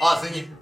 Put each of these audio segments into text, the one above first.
아 선생님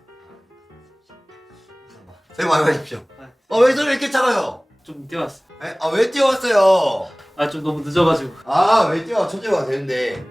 선생님 많이 마십시오 어왜 저를 이렇게 작아요? 좀 뛰어왔어. 아왜 뛰어왔어요? 아 좀 너무 늦어가지고. 아왜 뛰어 천재가 되는데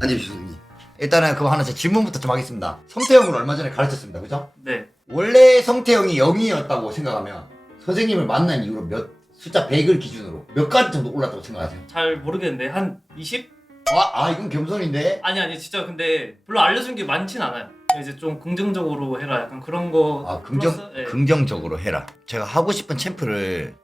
앉으십시오 선생님 일단은 그거 하나 제 질문부터 좀 하겠습니다 성태형을 얼마 전에 가르쳤습니다 그죠? 네. 원래 성태형이 0이었다고 생각하면 선생님을 만난 이후로 몇 숫자 100을 기준으로 몇 가지 정도 올랐다고 생각하세요? 잘 모르겠는데 한 20? 아, 아 이건 겸손인데 아니 아니 진짜 근데 별로 알려준 게 많진 않아요. 이제 좀 긍정적으로 해라 약간 그런 거. 아 긍정 플러스, 예. 긍정적으로 해라. 제가 하고 싶은 챔프를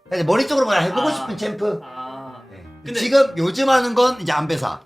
근데 머릿속으로 그냥 해보고 아. 싶은 챔프. 아. 네. 근데- 지금 요즘 하는 건 이제 안배사.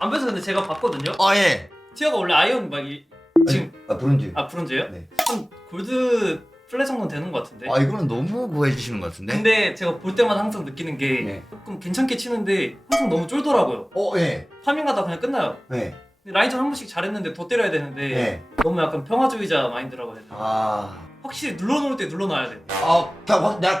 안 뵈서 근데 제가 봤거든요. 어 예. 티어가 원래 아이언 막 이, 지금 아 브론즈. 아 브론즈예요? 네. 한 골드 플레 정도는 되는 것 같은데. 아 이거는 너무 구해 주시는 것 같은데. 근데 제가 볼 때마다 항상 느끼는 게 네. 조금 괜찮게 치는데 항상 너무 쫄더라고요. 어 예. 파밍하다 그냥 끝나요. 네. 라인전 한 번씩 잘했는데 더 때려야 되는데 네. 너무 약간 평화주의자 마인드라고 해야 되나? 아. 확실히 눌러놓을 때 눌러놔야 돼. 아, 다 확- 내가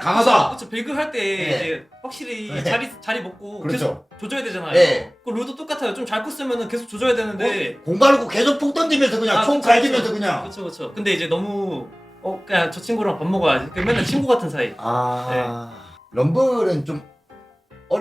강하다. 그렇죠. 배그 할 때 네. 이제 확실히 네. 자리 자리 먹고 계속 그렇죠. 조져야 되잖아요. 네. 그 룰도 똑같아요. 좀 잘 컸으면 계속 조져야 되는데. 공간을 계속 폭 던지면서 그냥 아, 총 그쵸, 갈기면서. 그냥. 그렇죠, 그렇죠. 근데 이제 너무 어 그냥 저 친구랑 밥 먹어야지. 그 맨날 친구 같은 사이. 아. 럼블은 좀 어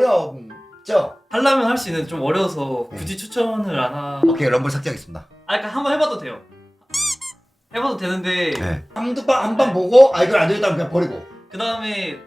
렵죠? 하려면 할 수 있는 좀 어려서 네. 굳이 추천을 안 하. 오케이 럼블 삭제하겠습니다. 아, 그러니까 한번 해봐도 돼요. 해봐도 되는데 네. 한두번한번 보고 아 이걸 안 되겠다면 그냥 버리고. 그 다음에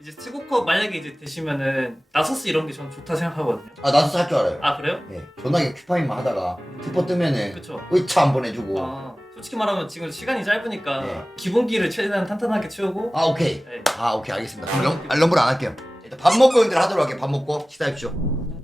이제 스고커 만약에 이제 되시면은 나서스 이런 게 전 좋다 생각하거든요. 아 나도 살 줄 알아요. 아 그래요? 네. 존나게 큐파인만 하다가 투포 뜨면은 그쵸. 의차 한번 해주고. 아 솔직히 말하면 지금 시간이 짧으니까 네. 기본기를 최대한 탄탄하게 채우고. 아 오케이. 네. 아 오케이 알겠습니다. 그럼 럼, 아, 럼블 안 할게요. 밥 먹고 형들 하도록 할게요. 밥 먹고 식사합시오.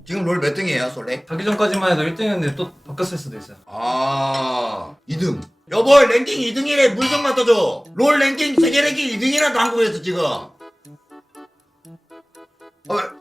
지금 롤 몇 등이에요, 솔레? 가기 전까지만 해도 1등이었는데 또 바뀌었을 수도 있어요. 아 2등. 여보 랭킹 2등이래 물좀 갖다 줘. 롤 랭킹 세계 랭킹 2등이라도 한국에서 지금. 어,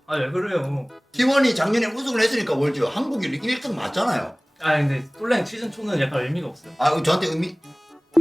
아 왜 그래요? T1이 작년에 우승을 했으니까 월드 한국이 1등 맞잖아요. 아 근데 솔랭 시즌 2는 약간 의미가 없어요. 아 저한테 의미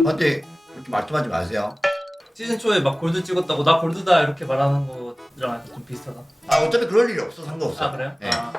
저한테 그렇게 말씀하지 마세요. 시즌 초에 막 골드 찍었다고 나 골드다 이렇게 말하는 거랑 좀 비슷하다. 아 어차피 그럴 일이 없어 상관없어. 아 그래요? 네. 아,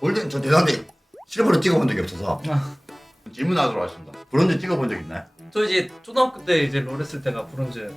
월드는 저 죄송한데 실버로 찍어본 적이 없어서 아. 질문하도록 하겠습니다. 브론즈 찍어본 적 있나요? 저 이제 초등학교 때 이제 롤 했을 때가 브론즈.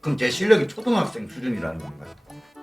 그럼 제 실력이 초등학생 수준이라는 건가요?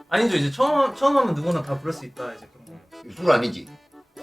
아니죠 이제 처음 처음 하면 누구나 다 부를 수 있다 이제 그런 거. 술 아니지?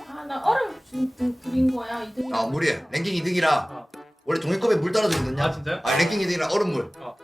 아, 나 얼음 준- 드- 드린 거야. 이등이 아 물이에요. 랭킹 2등이라 아. 원래 종이컵에 물 따라 주거든요. 아 진짜요? 아 랭킹 2등이라 얼음물. 아.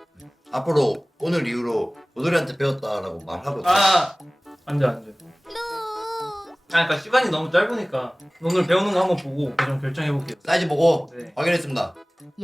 앞으로 오늘 이후로 도돌이한테 배웠다라고 말하고. 아 안돼 안돼. 아 그러니까 시간이 너무 짧으니까 오늘 배우는 거 한번 보고 좀 결정해 볼게요. 사이즈 보고 네. 확인했습니다.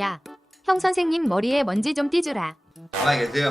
야, 형 선생님 머리에 먼지 좀 띄주라. 가만히 계세요.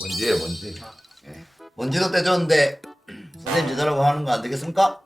먼지예요 먼지. 예. 먼지도 떼줬는데 선생님 제자라고 하는 거 안 되겠습니까?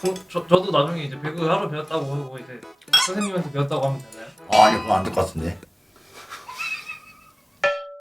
그럼 저 저도 나중에 이제 배그 하루 배웠다고 하고 이제 선생님한테 배웠다고 하면 되나요? 아, 아니 그건 안될 것 같은데.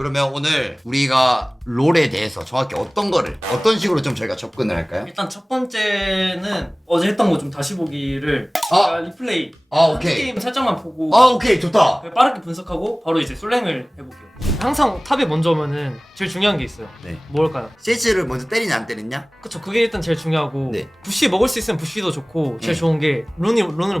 그러면 오늘 우리가 롤에 대해서 정확히 어떤 거를 어떤 식으로 좀 저희가 접근을 할까요? 일단 첫 번째는 어제 했던 거 좀 다시 보기를 아, 아, 리플레이 아 한 오케이. 게임 살짝만 보고 아 오케이 좋다. 빠르게 분석하고 바로 이제 솔랭을 해볼게요. 항상 탑에 먼저 오면은 제일 중요한 게 있어요. 네. 뭘까요? CS를 먼저 때리냐 안 때리냐? 그쵸 그게 일단 제일 중요하고 네. 부시 먹을 수 있으면 부시도 좋고 제일 네. 좋은 게 룬이 룬을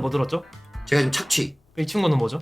뭐 들었죠? 제가 지금 착취, 이 친구는 뭐죠?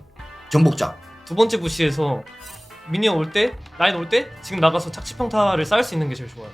정복자. 두 번째 부시에서 미니언 올 때 라인 올 때 지금 나가서 착취 평타를 쌓을 수 있는 게 제일 좋아요.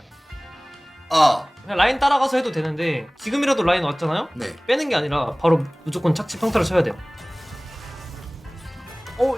아, 그냥 라인 따라가서 해도 되는데 지금이라도 라인 왔잖아요? 네. 빼는 게 아니라 바로 무조건 착취 평타를 쳐야 돼요. 어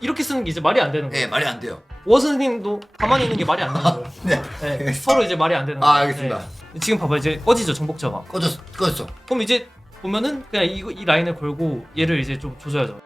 이렇게 쓰는 게 이제 말이 안 되는 거예요. 네, 말이 안 돼요. 워 선생님도 가만히 있는 게 말이 안 되는 거예요. 네. 네, 서로 이제 말이 안 되는 아, 거예요. 알겠습니다. 네. 지금 봐봐 이제 꺼지죠 정복자가. 꺼졌어, 꺼졌어. 그럼 이제 보면은 그냥 이, 이 라인을 걸고 얘를 이제 좀 조져야죠.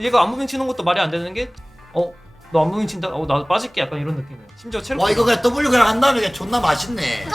얘가 안무빙 치는 것도 말이 안 되는 게 어. 너 안 무빙 친다? 어, 나도 빠질게. 약간 이런 느낌이에요. 심지어 체력. 와 이거 그냥 W 그냥 한 다음에 그냥 존나 맛있네.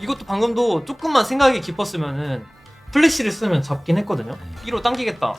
이것도 방금도 조금만 생각이 깊었으면은 플래시를 쓰면 잡긴 했거든요. E로 당기겠다.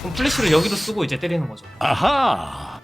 그럼 플래시를 여기로 쓰고 이제 때리는 거죠. 아하.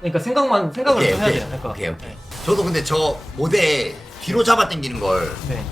그러니까 생각만 생각을 오케이, 좀 해야 오케이. 돼요. 그러니까. 오케이, 오케이. 저도 근데 저 모델 뒤로 잡아 당기는 걸 네.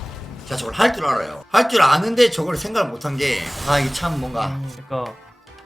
제가 저걸 할 줄 알아요. 할 줄 아는데 저걸 생각을 못한 게 아 이게 참 뭔가 음, 그러니까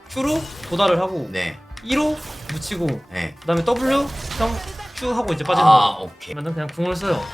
Q로 도달을 하고 네, 2로 묻히고 네. 그다음에 W 형 Q 하고 이제 빠지는 아. 오케이. 그러면은 그냥 궁을 써요.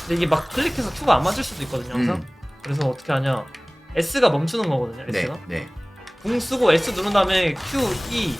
근데 이게 막 클릭해서 Q가 안 맞을 수도 있거든요 항상 음. 그래서 어떻게 하냐 S가 멈추는 거거든요 네, S가 네. 궁 쓰고 S 누른 다음에 Q, E,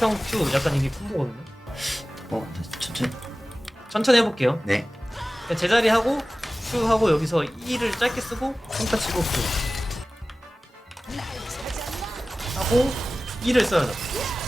평 Q 약간 이게 콤보거든요 어, 천천히. 천천히 해볼게요 네. 그냥 제자리 하고 Q 하고 여기서 E를 짧게 쓰고 평타 치고 Q 하고 E를 써야죠 어,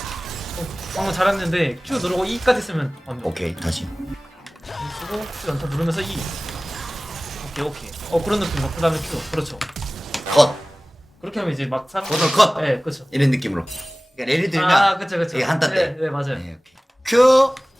방금 잘했는데 Q 누르고 E까지 쓰면 완벽 오케이, 다시. 쓰고 Q 연타 누르면서 E 오케이 오케이 어 그런 느낌이다 그 다음에 Q 그렇죠 컷. 그렇게 하면 이제 막 사람 버튼 컷. 네 그렇죠 이런 느낌으로. 그러니까 예를 들면 아 그쵸 그쵸 이게 한타 때. 네, 네 맞아요 네, 오케이. Q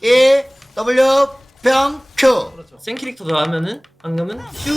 E W 병 Q. 그렇죠 센 캐릭터도 하면은 방금은 Q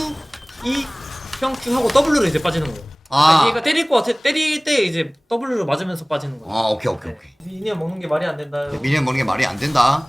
E 평 Q 하고 W로 이제 빠지는 거예요 아. 얘가 때릴 것 같아 때릴 때 이제 W로 맞으면서 빠지는 거예요 아, 오케이, 오케이, 네. 오케이. 미니언 먹는 게 말이 안 된다 미니언 먹는 게 말이 안 된다.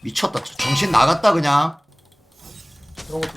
미쳤다. 정신 나갔다 그냥. 그런 것도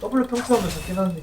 W 평타하면 좋긴 한데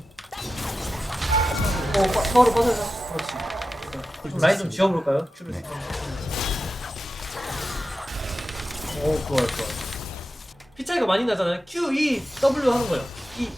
어 파- 파워로 빠져서 그렇지 좀 라인 좀 지워볼까요? 큐를 네. 오 좋아요 좋아요 피 차이가 많이 나잖아요 Q, E, W 하는 거예요 E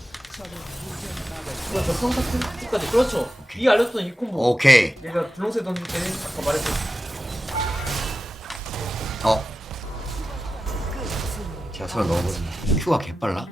그렇죠 평타 Q까지 그렇죠 이 알려줬던 이 콤보 오케이. 얘가 분홍색 던질 때 아까 말했던 어. 제가 설마 넣어보겠습니다. Q가 개빨라?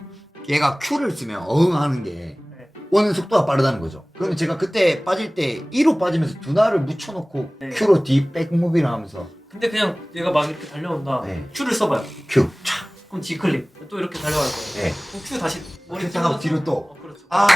얘가 Q를 쓰면 어응 하는 게 네. 오는 속도가 빠르다는 거죠. 그러면 제가 그때 빠질 때 E로 빠지면서 두나를 묻혀놓고 네. Q로 뒤 백무비를 하면서 근데 그냥 얘가 막 이렇게 달려온다 네. Q를 써봐요 Q. 촥. 그럼 D클릭 또 이렇게 달려갈 거예요 네. 그럼 Q 다시 머리 Q 뚫어서- 뒤로 또. 어, 그렇죠 아.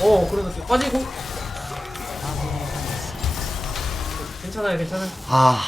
어 그러면서 빠지고 괜찮아요 괜찮아요 아.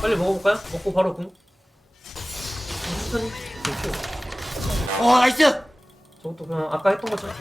빨리 먹어볼까요? 먹고 바로 궁 천천히 이렇게 어 나이스. 저것도 그냥 아까 했던 것처럼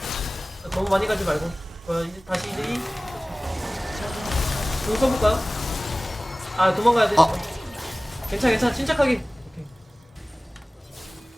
너무 많이 가지 말고 어, 이제 다시 이제 이. 궁 써볼까요? 아 도망가야 돼 어. 괜찮아 괜찮아 침착하게 오케이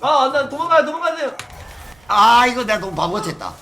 아나 도망가야 도망가야 돼요 아 이거 내가 너무 바보같이 했다.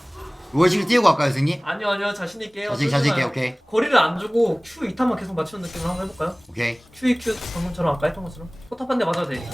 월식을 띄우고 갈까요 선생님? 아니요 아니요 자신 있게요 자신 자신 있게 오케이 거리를 안 주고 Q 2타만 계속 맞추는 느낌으로 한번 해볼까요? 오케이. QEQ 방금처럼 아까 했던 것처럼 포탑 한 대 맞아도 돼.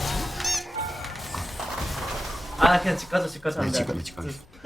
아 그냥 집 가자 집 가자 네. 집 가자, 집 가자.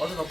맞아 나.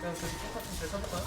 그냥 써볼까요?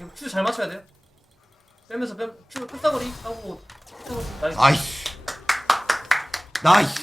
이거 Q 잘 맞춰야 돼요. 빼면서 빼 Q 끝사거리 하고 끝사거리 나이스. 나이스. 나이스.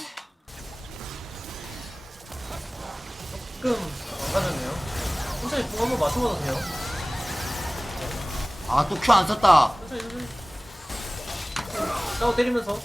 조금 망가졌네요. 천천히 공 한번 맞춰봐도 돼요. 아또 Q 안 썼다. 천천히 천천히. 싸워 때리면서.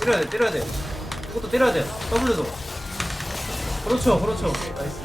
때려야 돼, 때려야 돼. 이것도 때려야 돼. W도. 그렇죠, 그렇죠. 나이스.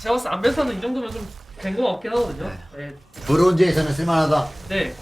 제가 봤을 때 안배사는 이 정도면 좀 된 거 같긴 하거든요. 네. 브론즈에서는 쓸만하다. 네.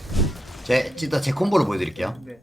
제 일단 제 콤보를 보여드릴게요. 네.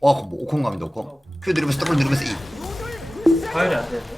와 콤보 오콩감이 넣고 Q 누르면서 W 누르면서 E. 과열이 안 되는데.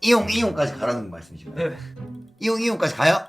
이용 이용까지 가라는 말씀이시죠? 네. 이용 이용까지 가요?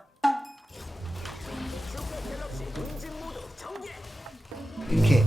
이렇게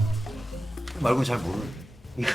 말고 잘 모르는데. 이거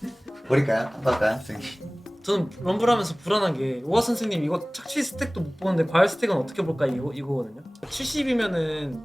버릴까요? 안 할까요, 선생님? 저는 럼블하면서 불안한 게 우아 선생님 이거 착취 스택도 못 보는데 과열 스택은 어떻게 볼까 이거 이거거든요. 70이면은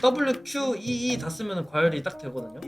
W, Q, E, E 다 쓰면은 과열이 딱 되거든요.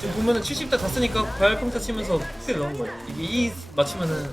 지금 보면은 70대 다 쓰니까 과열 평타 치면서 Q 넣은 거예요. 이게 E 맞추면은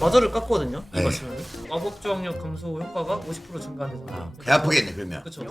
마저를 깎거든요. 이 네. 맞추면은 마법 저항력 감소 효과가 50% 증가되잖아요. 개 아프겠네 그러면. 그렇죠.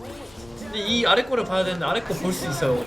근데 이 아래 거를 봐야 되는데 아래 거 볼 수 있어요.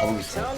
가보겠습니다.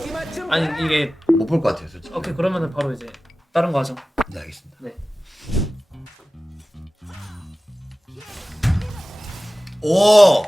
아니 이게 못 볼 것 같아요, 솔직히. 오케이 그러면은 바로 이제 다른 거 하죠. 네, 알겠습니다. 네. 오!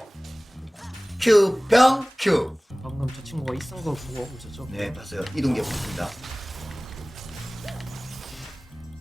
Q 병 Q. 방금 저 친구가 이쓴 거 보고 오셨죠? 네, 봤어요. 이동계 봤습니다.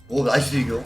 오, 나이스 이거.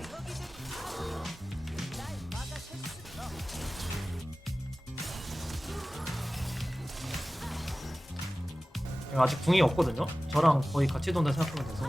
아직 궁이 없거든요. 저랑 거의 같이 돈다 생각하면 돼서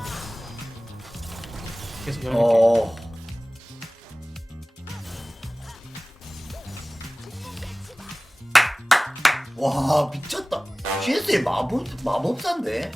계속 열릴게요. 어. 와, 미쳤다. GS의 마법 마법사인데.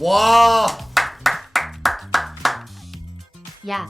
와 야.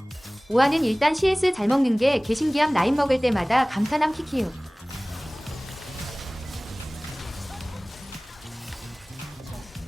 오아는 일단 CS 잘 먹는 게 개신기함 라인 먹을 때마다 감탄함.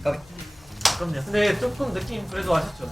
까비 그럼요. 근데 조금 느낌 그래도 아셨죠?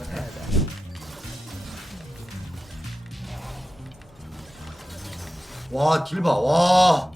와 딜봐 와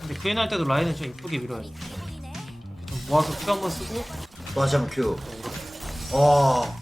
근데 QN 할 때도 라인을 좀 이쁘게 밀어야 돼. 좀 모아서 큐 한번 쓰고 다시 한번 큐 와.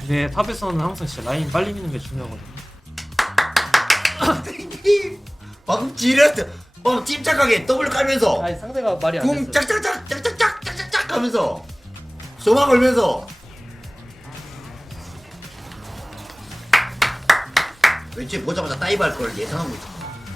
근데 탑에서는 항상 진짜 라인 빨리 미는 게 중요하거든. 방금 지렸어 방금 찜짝하게 더블 깔면서 아니 상대가 말이 안 궁 됐어. 짝짝짝 짝짝짝 하면서 소마 걸면서 왠지 보자마자 다이브 할걸 예상하고 있어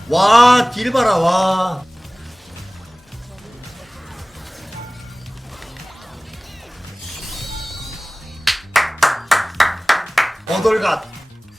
와딜 봐라 와. 버돌갓.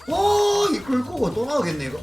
와 이걸 끄고 또 나오겠네 이거.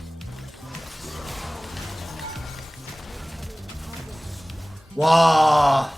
와.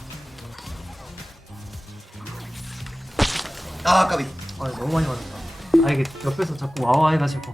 아, 까비. 아 너무 많이 맞았다. 아 이게 옆에서 자꾸 와와 해가지고.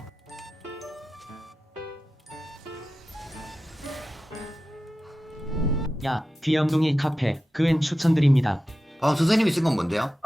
야, 귀염둥이 카페, 그엔 추천드립니다. 아, 선생님이 쓴 건 뭔데요?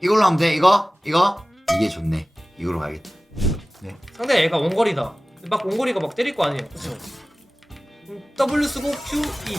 이걸로 하면 돼? 이거? 이거? 이게 좋네. 이걸로 가야겠다. 상대 애가 원거리다. 근데 막 원거리가 막 때릴 거 아니에요. 그렇죠? W 쓰고 Q E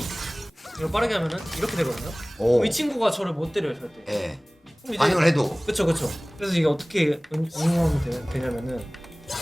이거 빠르게 하면은 이렇게 되거든요. 오. 이 친구가 저를 못 때려요 절대. 예. 이제 반응을 해도. 그쵸 그쵸. 그래서 이게 어떻게 응- 응용하면 되, 되냐면은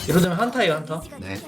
예를 들면 한타예요 한타. 네.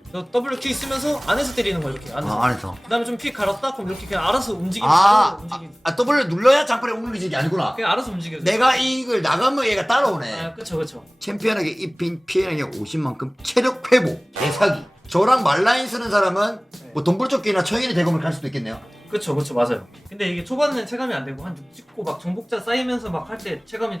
저 W Q 쓰면서 안에서 때리는 거 이렇게 안에서. 아, 안에서. 그 다음에 좀 피 갈았다 그럼 이렇게 그냥 알아서 움직이면 아, 움직이. 아, 아, W 눌러야 장판에 오는 게 아니구나. 그냥 알아서 움직여. 내가 이걸 나가면 얘가 따라오네. 아 그쵸 그쵸. 챔피언에게 입힌 피해량이 50만큼 체력 회복. 대사기. 저랑 말라인 쓰는 사람은 뭐 동굴조끼나 처인의 대검을 갈 수도 있겠네요. 그쵸 그쵸 맞아요. 근데 이게 초반에는 체감이 안 되고 한 6 찍고 막 정복자 쌓이면서 막 할 때 체감이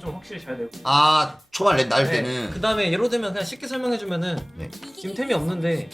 좀 확실히 잘 되고. 아, 초반 날 때는. 그 다음에 예로 들면 그냥 쉽게 설명해주면은 네. 지금 템이 없는데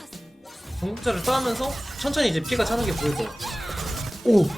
정복자를 쌓으면서 천천히 이제 피가 차는 게 보일 거예요. 오!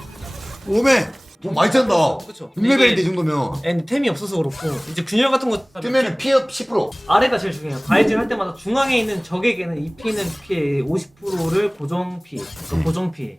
오메! 뭐 많이 찬다. 그쵸. 6레벨인데 이 정도면. 앤 템이 없어서 그렇고 이제 균열 같은 거 뜨면은 피업 10%. 아래가 제일 중요해요. 과일질 할 때마다 중앙에 있는 적에게는 입히는 피해 50%를 고정 피해, 그 음. 고정 피해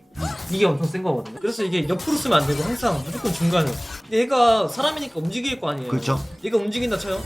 이게 엄청 센 거거든요. 그래서 이게 옆으로 쓰면 안 되고 항상 무조건 중간에. 근데 얘가 사람이니까 움직일 거 아니에요. 그렇죠. 얘가 움직인다 쳐요.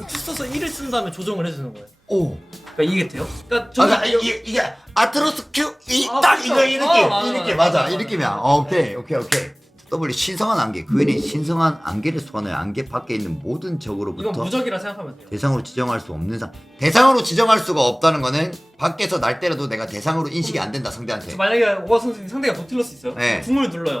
Q 써서 1을 쓴 다음에 조정을 해주는 거예요. 오. 그러니까 이게 돼요? 그러니까 아, 저는 그러니까 이게, 이게 아트로스 큐, 이, 아, 딱 그쵸. 이거 이 느낌. 아, 맞아, 이 느낌, 맞아. 맞아. 이 느낌이야. 어, 오케이, 오케이, 오케이. W 신성한 안개. 그웬이 신성한 안개를 소환하여 안개 밖에 있는 모든 이건 적으로부터 무적이라 생각하면 돼요. 대상으로 지정할 수 없는 상. 대상으로 지정할 수가 없다는 거는 밖에서 날 때려도 내가 대상으로 인식이 안 된다 상대한테. 만약에 오가 선생님 상대가 노틸러스 있어요. 네. 궁을 눌러요.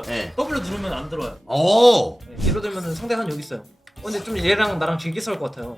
네. W 누르면 안 들어요. 오. 네. 예를 들면은 상대가 한 여기 있어요. 어, 근데 좀 얘랑 나랑 길게 싸울 것 같아요.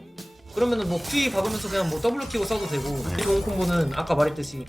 그러면은 뭐 Q 박으면서 그냥 뭐 W 키고 싸도 되고 네. 좋은 콤보는 아까 말했듯이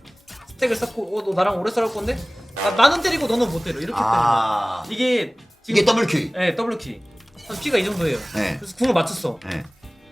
스택을 쌓고 어너 나랑 오래 싸울 건데 아, 나는 때리고 너는 못 때려 이렇게 아. 때리는 이게 이게 W 큐. 네 W 키. 한 피가 이 정도예요. 네. 그래서 궁을 맞췄어. 네.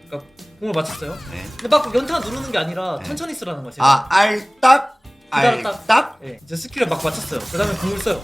그러니까 궁을 맞췄어요. 네. 근데 막 연타 누르는 게 아니라 네. 천천히 쓰라는 거지. 아, 알딱. 기다렸다. 알딱. 네, 이제 스킬을 막 맞췄어요. 그 다음에 궁을 써요.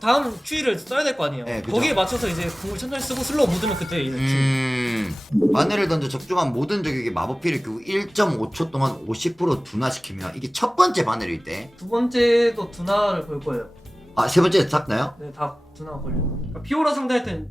다음 Q를 써야 될 거 아니에요. 네, 그죠. 거기에 맞춰서 이제 궁을 천천히 쓰고 슬로우 묻으면 그때 이제 음. 바늘을 던져 적중한 모든 적에게 마법피를 끼고 1.5초 동안 50% 둔화시키며 이게 첫 번째 바늘일 때. 두 번째도 두나를 걸 거예요. 아, 세 번째 삭나요? 네, 다 두나가 걸려. 그러니까 피오라 상대할 땐.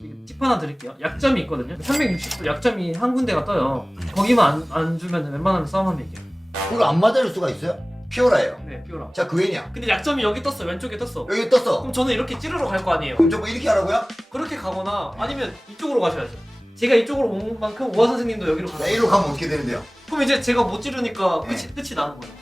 이팁 하나 드릴게요. 약점이 있거든요. 360도 약점이 한 군데가 떠요. 거기만 안, 안 주면 웬만하면 싸움하면 이겨요. 그거 안 맞을 수가 있어요? 피오라예요. 네, 피오라. 자, 그웬이야. 근데 약점이 여기 떴어. 왼쪽에 떴어. 여기 떴어. 그럼 저는 이렇게 찌르러 갈 거 아니에요. 그럼 저거 이렇게 하라고요? 그렇게 가거나 아니면 이쪽으로 가셔야죠. 제가 이쪽으로 온 만큼 오화 선생님도 여기로 자, 가요. 이리로 가면 어떻게 되는데요? 그럼 이제 제가 못 지르니까 끝이, 네. 끝이 나는 거예요.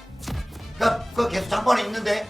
그니까, 그거 계속 장판에 있는데.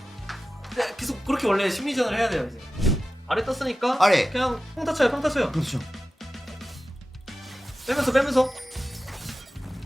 네, 계속 그렇게 원래 심리전을 해야 돼요 이제. 아래 떴으니까 아래. 그냥 평타 쳐요 평타 쳐요. 그렇죠. 빼면서 빼면서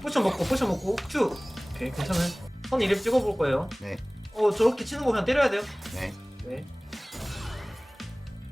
포션 먹고 포션 먹고 큐. 오케이 괜찮아요. 선 이랩 찍어볼 거예요. 네. 어 저렇게 치는 거 그냥 때려야 돼요. 네. 네.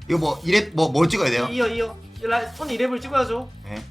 이거 뭐, 이래, 뭐, 뭘 찍어야 돼요? 이어 이어. 이 라- 선 2랩을 찍어야죠. 네.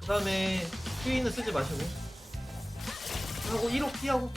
그 다음에 큐이는 쓰지 마시고. 하고 1호 피하고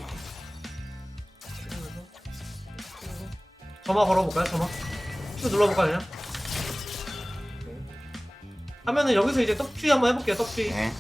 점화 걸어볼까요? 점화 큐 눌러볼까요 그냥? 네. 하면은 여기서 이제 떡큐 한번 해볼게요 떡큐 네.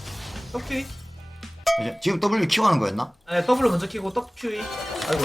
떡큐 이 제 지금 W 키워하는 거였나? 네 W 먼저 키고 떡큐 아이고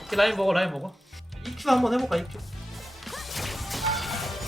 이렇게 라인 먹어 라인 먹어 EQ 한번 해볼까 EQ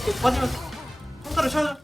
또 빠지면서 평타를 쳐야죠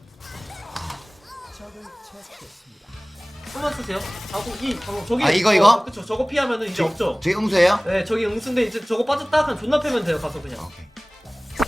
그만 쓰세요 하고 이 방금 저기 아, 이거, 어, 이거? 그쵸 저거 피하면은 이제 없죠 저기 응수예요? 네 저기 응수인데 이제 저거 빠졌다 그냥 존나 패면 돼요 가서 그냥 아, 오케이.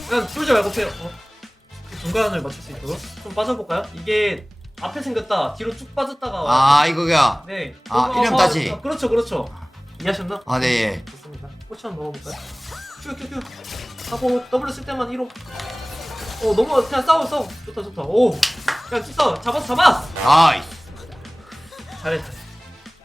그냥 쫄지 말고 패요 어? 중간을 맞출 수 있도록 좀 빠져볼까요? 이게 앞에 생겼다 뒤로 쭉 빠졌다가 아 이거야. 네 아, 그거- 이름 어, 다시. 어, 그렇죠 그렇죠 이해하셨나? 아 네. 예. 좋습니다 꼬치 한번 먹어볼까요? 큐큐큐 하고 W 쓸 때만 1호 어 너무 그냥 싸워 싸워 좋다 좋다 오 그냥 쭉 싸워 잡았어 잡았어 아이스. 잘했다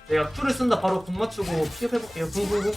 내가 Q를 쓴다 바로 궁 맞추고 피업해볼게요 궁궁궁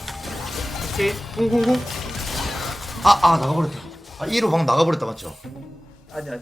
오케이 궁궁궁 아아 나가버렸다. 아 1호 방금 나가버렸다 맞죠? 아니 아니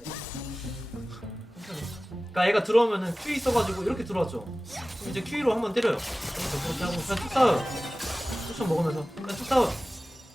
그러니까 얘가 들어오면은 Q 있어가지고 이렇게 들어왔죠. 이제 Q로 한번 때려요. 그렇게 하고 그냥 쭉 싸워요. 쿠션 먹으면서 그냥 쭉 싸워요.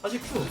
다시 Q. 그렇지.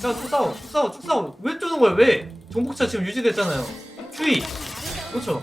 그냥 쭉 싸워 쭉 싸워 쭉 싸워. 왜 쪼는 거야? 왜? 정복차 지금 유지됐잖아요. Q. 그렇죠?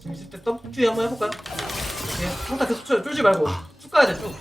지금 있을 때 Q 한번 해볼까요? 이렇게 평타 계속 쳐요. 쫄지 말고. 쭉 가야 돼 쭉.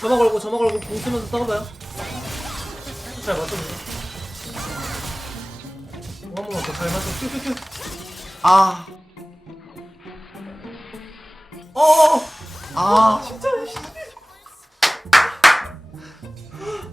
점화 걸고 점화 걸고 공 쓰면서 싸워봐요. 잘 맞춰주세요. 공 한 번만 더잘 맞춰 큐큐큐 아. 어어어 아.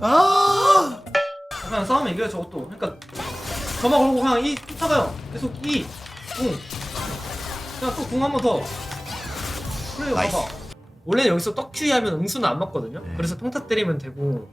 아. 그냥 싸우면 이겨요 저것도 그러니까 점화 걸고 그냥 이 쫓아가요 계속 이궁 그냥 또 궁 한 번더 그래요 나이스. 봐봐 원래 여기서 떡큐이 하면 응수는 안 맞거든요 네. 그래서 평타 때리면 되고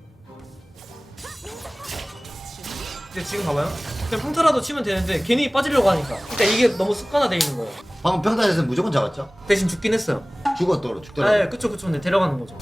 근데 지금 봐봐요 그냥 평타라도 치면 되는데 괜히 빠지려고 하니까 그러니까 이게 너무 습관화돼 있는 거예요 방금 평타에서 무조건 잡았죠? 대신 죽긴 했어요 죽었더라 죽더라. 네 그쵸 그쵸 근데 데려가는 거죠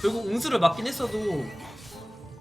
결국 응수를 맞긴 했어도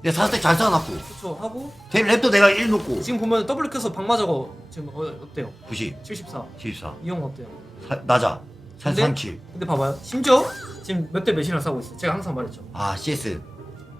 근데 사스택 잘 쌓아놨고. 그쵸 하고 데임 랩도 내가 1 놓고. 지금 보면 더블 켜서 방마 저거 지금 어, 어때요? 90, 74 74. 이용 어때요? 사, 낮아. 근데? 43킬. 근데 봐봐요 심지어 지금 몇 대 몇이랑 싸우고 있어요 제가 항상 말했죠 아 CS.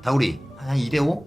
다우리. 한 2대5?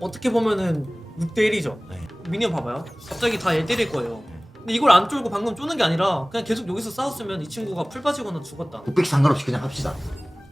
어떻게 보면은 6대 1이죠 네. 미니언 봐봐요 갑자기 다 얘 때릴 거예요 근데 이걸 안 쫄고 방금 쪼는 게 아니라 그냥 계속 여기서 싸웠으면 이 친구가 풀 빠지거나 죽었다 900 상관없이 그냥 합시다.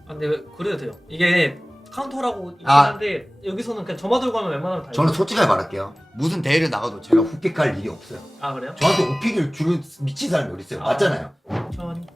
아 근데 왜 그래도 돼요 이게 카운터라고 있긴 아. 한데 여기서는 그냥 점화 들고 하면 웬만하면 다 저는 이겨요. 솔직하게 말할게요. 무슨 대회를 나가도 제가 갈 일이 없어요. 아 그래요? 저한테 오픽을 주는 미친 사람이 어디 있어요? 아. 맞잖아요. 천천히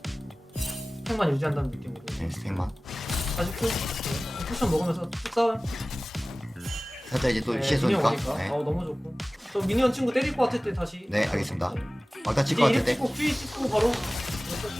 팩만 유지한다는 느낌으로 네, 스택만. 다시 큐 쿠션 먹으면서 쭉 싸워요 살짝 이제 또 네, 오니까. 오니까 네. 어 너무 좋고 또 미니언 친구 때릴 것 같을 때 다시 네, 알겠습니다. 막다 이제 칠것 이렇게 같은데. 찍고 큐 찍고 바로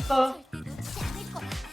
싸워요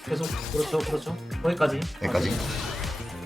계속 그렇죠 그렇죠 거기까지 여기까지.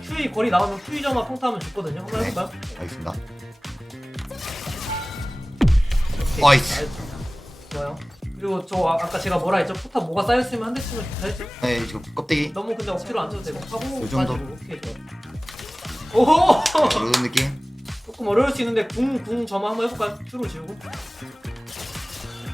큐이 거리 나가면 큐이 점화 평타하면 죽거든요 한번 네. 해볼까요? 알겠습니다. 오케이. 나이스. 좋아요 그리고 저 아, 아까 제가 뭐라 했죠? 포탑 뭐가 쌓였으면 한대 치면 잘했죠? 네, 지금 껍데기. 너무 근데 억지로 안 쳐도 되고 하고 요 정도? 오케이 좋아 오호 이런 느낌. 조금 어려울 수 있는데 궁, 궁 점화 한번 해볼까요? 큐로 지우고.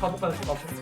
가볼까요? 쭉 앞으로.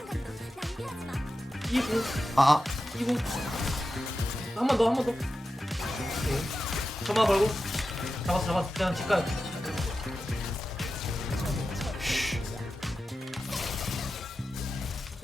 이궁 아, 아. 이궁 한 번 더 한 번더. 점화 걸고. 잡았어 잡았어. 그냥 집 가요.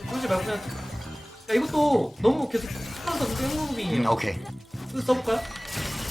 그러지 말고 그냥. 야 이것도 너무 계속 하면서 행동이 음, 오케이. 이거 써볼까요?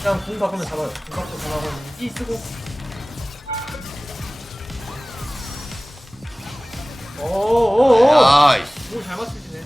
그냥 궁 박으면 잡아요. 궁 박고 잡아가면 이 쓰고 오오오. 잘 맞추시네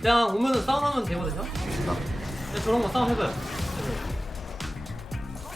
그냥 오면은 싸움하면 되거든요. 그냥 저런 거 싸움 해봐요.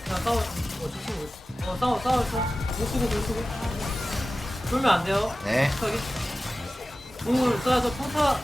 그냥 싸워 어 조심 어 싸워 싸워 싸워. 못 쓰고 못 쓰고. 돌면 안 돼요. 네. 착하게. 공을 써야죠 평타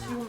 치고.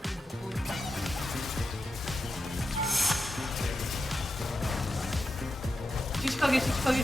씩씩하게 씩씩하게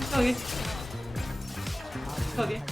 씩씩하게. 씩씩하게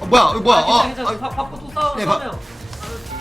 어, 뭐야, 이거 뭐야? 아, 어, 괜찮아 괜찮아 아, 바- 받고 또 싸워 네, 바- 싸워요 아,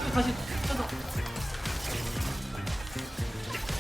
또 다시 쳐서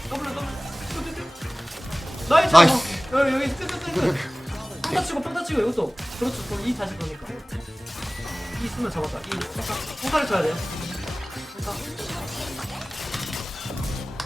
더블 더블 나이스 나이스. 어, 여기 여기 끝끝 끝 평타 치고 평타 치고 이것도 그렇죠 그럼 이 다시 그러니까 이 쓰면 잡았다. 이 평타 평타를 쳐야 돼요. 평타.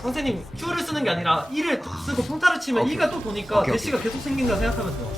선생님 Q를 쓰는 게 아니라 1을 쓰고 평타를 치면 오케이. 2가 또 도니까 오케이, 대시가 계속 생긴다 생각하면 돼요.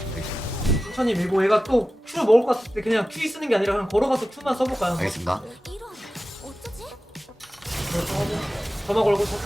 천천히 밀고 얘가 또 Q를 먹을 것 같을 때 그냥 Q 쓰는 게 아니라 그냥 걸어가서 Q만 써볼까요? 알겠습니다. 네. 이런 어쩌지? 하고 점화 걸고 서-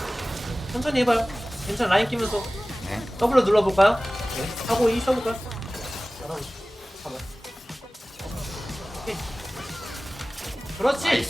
천천히 해봐요. 괜찮아 라인 끼면서 네. W 눌러볼까요? 네. 하고 E 써볼까요? 잘하고 있어. 가만. 오케이. 그렇지.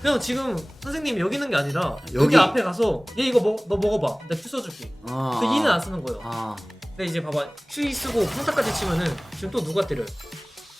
그냥 지금 선생님이 여기 있는 게 아니라 여기, 여기. 앞에 가서 얘 이거 먹, 너 먹어봐. 내가 Q 써줄게. 아. 그 E는 안 쓰는 거예요. 아. 근데 이제 봐봐 Q E 쓰고 평타까지 치면은 지금 또 누가 때려요?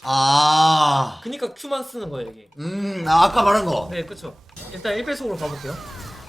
아. 그니까 Q만 쓰는 거예요 여기. 음, 아, 아까 말한 거. 네 그쵸. 일단 1배속으로 가볼게요.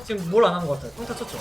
지금 뭘안 하는 것 같아요? 평타 쳤죠?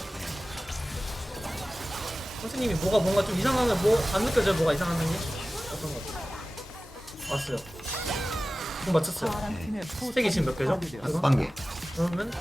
선생님이 뭐가 뭔가 좀 이상한 뭐안 느껴져요? 뭐가 이상한 게? 어떤 것 같아요? 왔어요. 공 맞췄어요. 스택이 지금 몇 개죠? 이거? 빵개. 그러면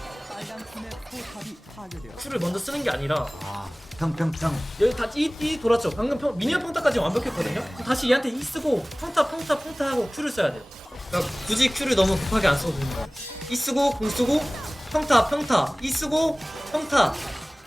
Q를 먼저 쓰는 게 아니라 아. 평평평. 여기 다 이, 이 돌았죠? 방금 평, 미니언 평타까지 완벽했거든요? 그럼 다시 얘한테 이 쓰고 평타 평타 평타 하고 Q를 써야 돼요 그러니까 굳이 Q를 너무 급하게 안 써도 됩니다 이 쓰고 공 쓰고 평타 평타 이 쓰고 평타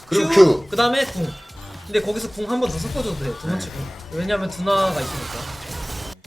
그리고 Q. 그 다음에 궁 근데 거기서 궁 한 번 더 섞어줘도 돼요 두 번째 궁 왜냐면 두나가 있으니까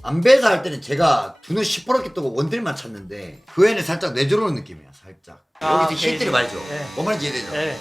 안배사 할 때는 제가 두 눈 시퍼렇게 뜨고 원딜만 쳤는데 그 애는 살짝 뇌조르는 느낌이야 살짝 아, 여기 이제 힐들이. 말죠 네. 뭔 말인지 이해되죠? 네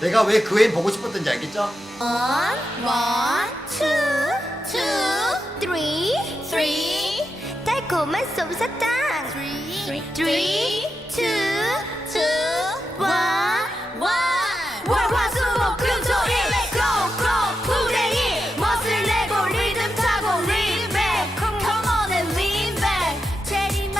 내가 왜 그애 보고 싶었던지 알겠죠? 원, 원, 투, 투, 쓰리, 쓰리. 달콤한 솜사탕. 쓰리, 쓰리.